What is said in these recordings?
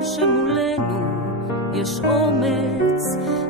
לאויב שמולנו יש אומץ,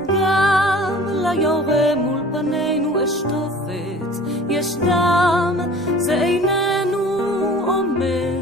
גם ליורה מול פנינו אש תופת, יש דם, זה איננו אומר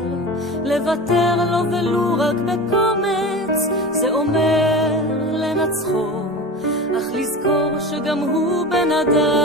לוותר לו ולו רק בקומץ, זה אומר לנצחו, אך לזכור שגם הוא בן אדם.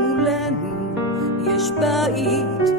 שמולנו יש בית,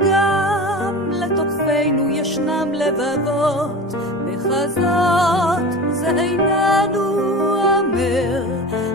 גם לתוקפינו ישנם לבבות, מחזות זה איננו אומר,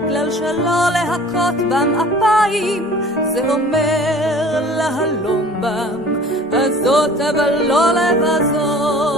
כלל שלא להכות בם אפיים, זה אומר להלום בם, הזאת אבל לא לבזות.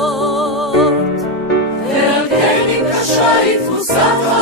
ועל כן אם קשה היא תבוסת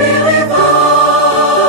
יריביו.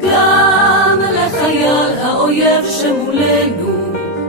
גם לחייל האויב שמולנו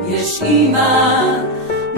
יש אימא,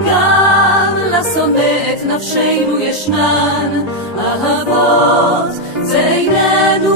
גם לשונא נפשנו ישנן אהבות, זה איננו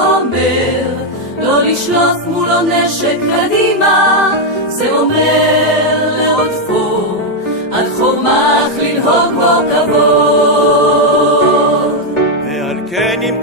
אומר לא לשלוף מולו נשק קדימה, זה אומר לעודפו, עד חומך לנהוג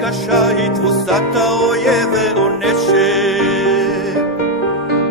קשה היא תבוסת האויב ועונשת,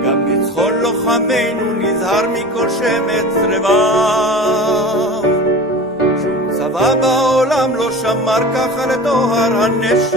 גם ניצחון לוחמינו נזהר מכל שמץ רבב. שום צבא בעולם לא שמר ככה לטוהר הנשק.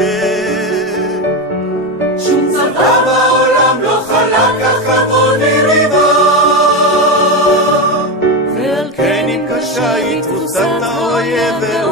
שום צבא בעולם לא חלק כך כבוד יריביו. ועל כן אם קשה היא תבוסת האויב ועונשת,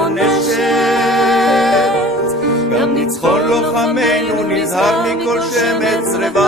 נזהר מכל שמץ רבב.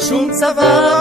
שום צבא